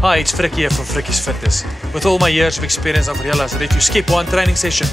Hi, it's Frikkie here from Frikkie's Fitness. With all my years of experience I've realized that if you skip one training session,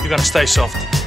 you're gonna stay soft.